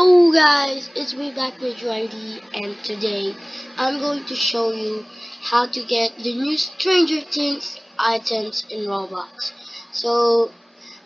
Hello guys, it's me back with Riley and today I'm going to show you how to get the new Stranger Things items in Roblox. So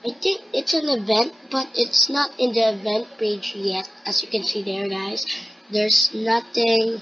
I think it's an event but it's not in the event page yet as you can see there guys. There's nothing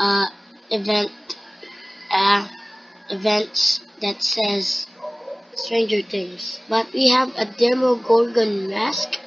uh event uh events that says Stranger Things. But we have a Demogorgon mask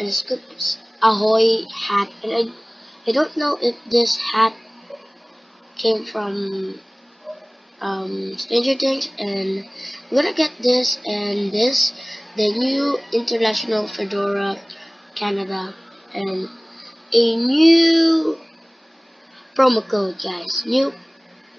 and Scoops Ahoy hat. And I, I don't know if this hat came from um, Stranger Things. And I'm gonna get this and this, the new International Fedora Canada, and a new promo code, guys. New,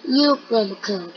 new promo code.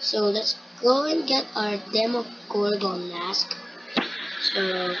So let's go and get our Demo Gorgon mask. So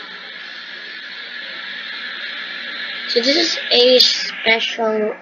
so this is a special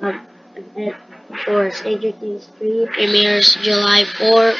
um, event for Stranger Things 3 premieres July 4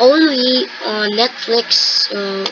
only on Netflix so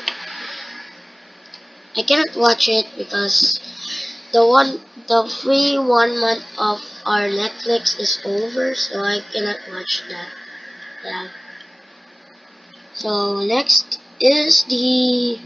I cannot watch it because the one the free one month of our Netflix is over so I cannot watch that yeah so next is the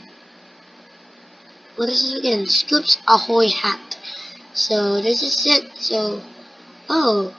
what is it again? Scoops Ahoy hat. So this is it. So, oh,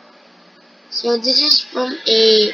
so this is from a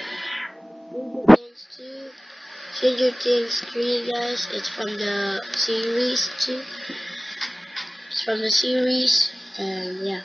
Stranger Things 2, Stranger Things 3, guys. It's from the series 2. It's from the series, and yeah.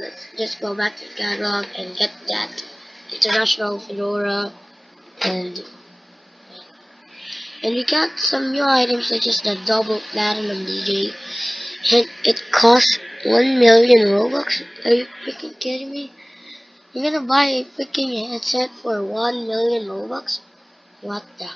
Let's just go back to the catalog and get that international fedora and and we got some new items such as the double platinum DJ. And it costs 1 million Robux. Are you freaking kidding me? You're gonna buy a freaking headset for 1 million Robux? What the?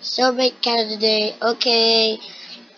Celebrate Canada Day. Okay.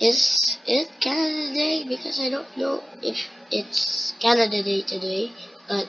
Is it Canada Day? Because I don't know if it's Canada Day today. But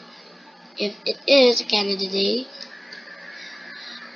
if it is Canada Day,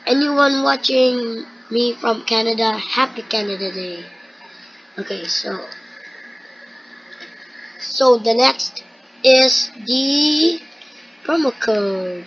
anyone watching me from Canada, happy Canada Day. Okay, so so the next is the promo code.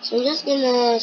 So I'm just gonna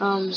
um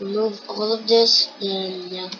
remove all of this, then yeah,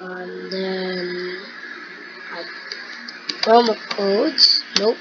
and then uh, promo codes. Nope.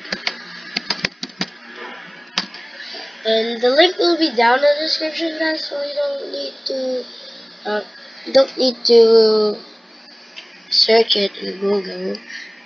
And the link will be down in the description, guys, so you don't need to, uh, don't need to search it in Google.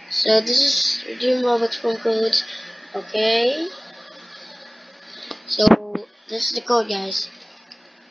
So this is Redeem Robux promo codes. Okay. So this is the code, guys.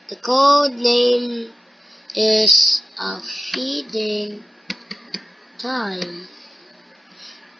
The code name is uh, feeding time,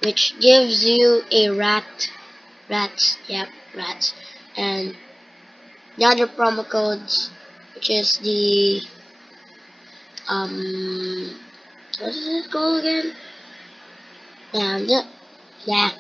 which gives you a rat, rats, yep, rats and the other promo codes which is the um what is it called again? And yeah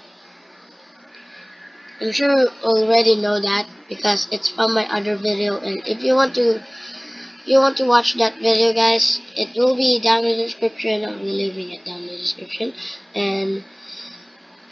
I'm sure you already know that because it's from my other video and if you want to if you want to watch that video guys it will be down in the description. I'll be leaving it down in the description and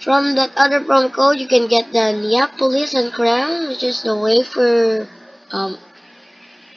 from that other promo code, you can get the Neapolitan Crown, which is the wafer um,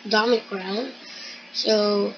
Dominic Crown. So,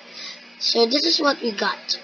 so this is what we got.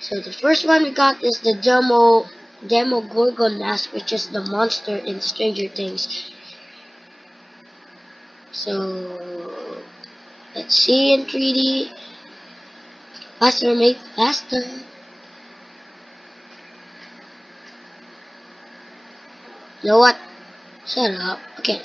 So the first one we got is the demo Demogorgon mask, which is the monster in Stranger Things. So let's see in 3D. Faster, mate, faster. You know what? Shut up. Okay.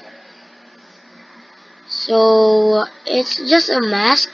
So, it's just a mask.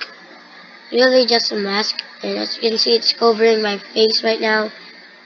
Really just a mask. And as you can see, it's covering my face right now.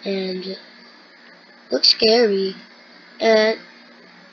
And looks scary. And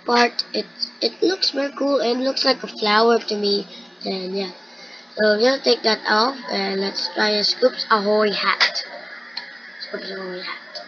but it it looks very cool and looks like a flower to me. And yeah. So I'm gonna take that off and let's try a Scoops Ahoy hat. Scoops Ahoy hat.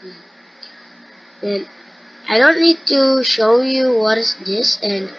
Hmm. And I don't need to show you what is this and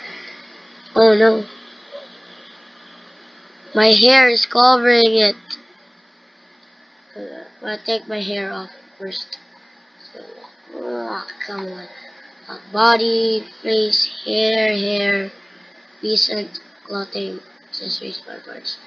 oh no My hair is covering it. I'm gonna take my hair off first. So, oh, come on. Body, face, hair, hair, decent clothing, accessories, parts.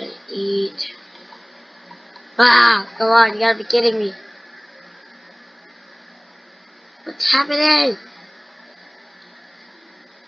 Uh, eat. Ah, come on, you gotta be kidding me. What's happening?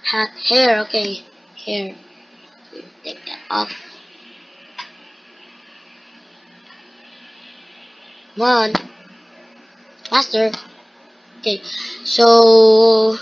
Hat, hair, okay, hair. Take that off. Come on. Faster. Okay, so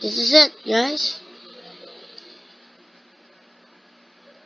this is it, guys.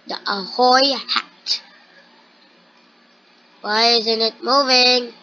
The Ahoy hat. Why isn't it moving?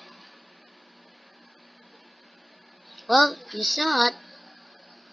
Well, you saw it.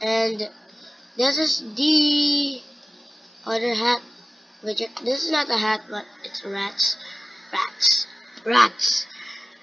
And this is the other hat. Which this is not a hat, but it's rats. Rats. Rats.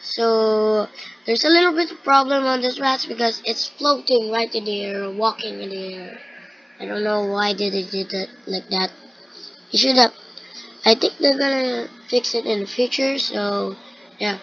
So there's a little bit of problem on this rats because it's floating right in the air, walking in the air. I don't know why did they did it like that. You should have. I think they're gonna fix it in the future. So yeah,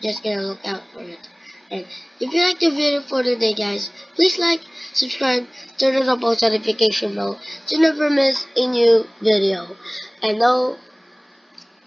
just gonna look out for it. And if you like the video for today, guys, please like, subscribe, turn on the post notification bell to never miss a new video. I know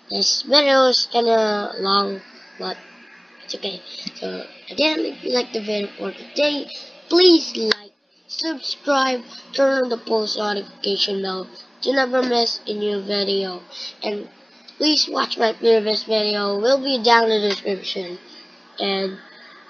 this video is kinda long, but it's okay. So again, if you like the video for today, please like, subscribe, turn on the post notification bell to never miss a new video. And please watch my previous video, will be down in the description. And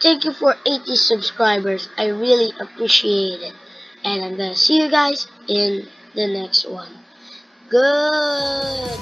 Thank you for 80 subscribers. I really appreciate it. And I'm gonna see you guys in the next one. Good.